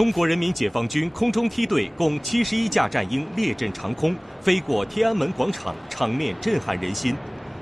中国人民解放军空中梯队共七十一架战鹰列阵长空，飞过天安门广场，场面震撼人心。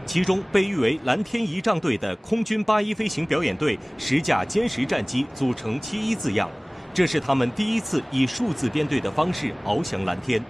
其中，被誉为“蓝天仪仗队”的空军八一飞行表演队十架歼十战机组成“七一”字样，这是他们第一次以数字编队的方式翱翔蓝天。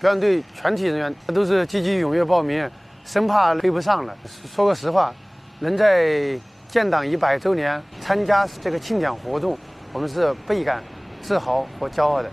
表演队全体人员都是积极踊跃报名，生怕配不上了。说个实话，能在建党一百周年参加这个庆典活动。我们是倍感自豪和骄傲的。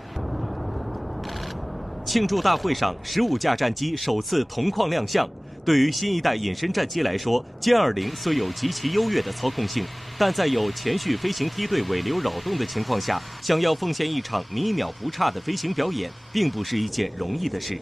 庆祝大会上，十五架战机首次同框亮相。对于新一代隐身战机来说，歼二零虽有极其优越的操控性，但在有前续飞行梯队尾流扰动的情况下，想要奉献一场米秒不差的飞行表演，并不是一件容易的事。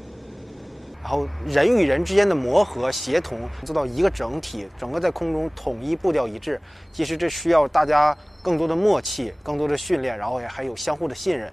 然后人与人之间的磨合、协同，做到一个整体，整个在空中统一步调一致。其实这需要大家更多的默契、更多的训练，然后也还有相互的信任。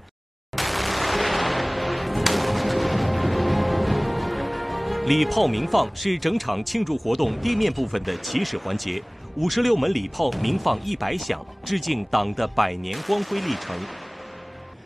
礼炮鸣放是整场庆祝活动地面部分的起始环节，五十六门礼炮鸣放一百响，致敬党的百年光辉历程。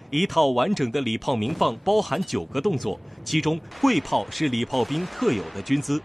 一套完整的礼炮鸣放包含九个动作，其中跪炮是礼炮兵特有的军姿。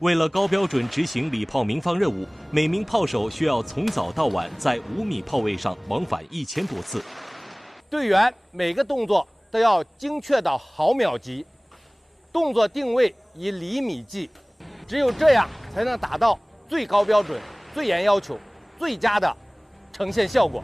为了高标准执行礼炮鸣放任务，每名炮手需要从早到晚在五米炮位上往返一千多次。队员每个动作都要精确到毫秒级，动作定位以厘米计，只有这样才能达到最高标准、最严要求、最佳的呈现效果。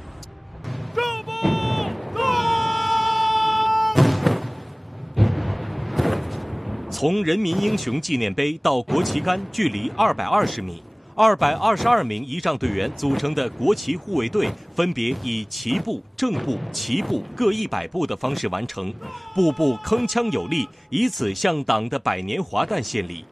从人民英雄纪念碑到国旗杆距离二百二十米，二百二十二名仪仗队员组成的国旗护卫队，分别以齐步、正步、齐步各一百步的方式完成，步步铿锵有力，以此向党的百年华诞献礼。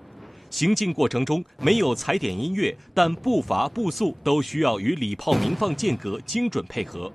行进过程中没有踩点音乐，但步伐步速都需要与礼炮鸣放间隔精准配合。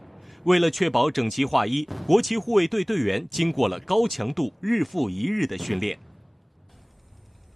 为了确保整齐划一，国旗护卫队队员经过了高强度、日复一日的训练。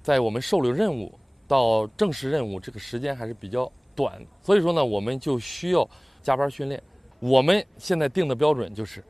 在我们受留任务到正式任务这个时间还是比较短，所以说呢，我们就需要加班训练。我们现在定的标准就是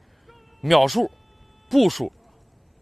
秒数、步数、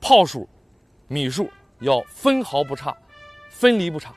炮数、米数要分毫不差，分离不差。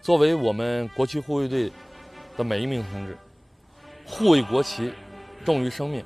作为我们国旗护卫队的每一名同志，护卫国旗重于生命，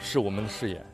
是我们的誓言。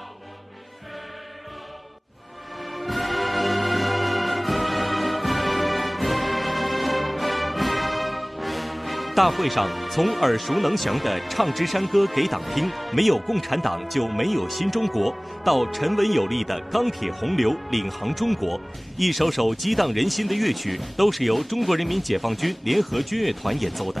大会上，从耳熟能详的“唱支山歌给党听，没有共产党就没有新中国”，到沉稳有力的“钢铁洪流，领航中国”，一首首激荡人心的乐曲，都是由中国人民解放军联合军乐团演奏的；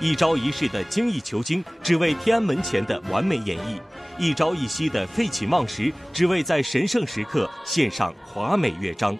一朝一夕的精益求精，只为天安门前的完美演绎；一朝一夕的废寝忘食，只为在神圣时刻献上华美乐章。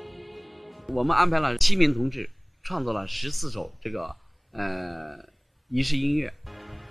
我们安排了七名同志创作了十四首这个呃。仪式音乐，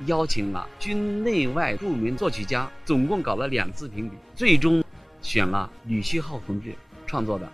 邀请了军内外著名作曲家，总共搞了两次评比，最终选了吕锡浩同志创作的《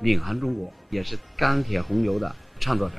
领航中国》，也是《钢铁洪流》的创作者。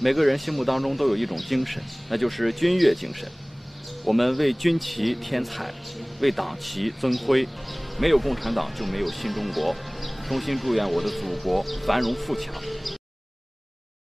每个人心目当中都有一种精神，那就是军乐精神。我们为军旗添彩，为党旗增辉。没有共产党就没有新中国。衷心祝愿我的祖国繁荣富强。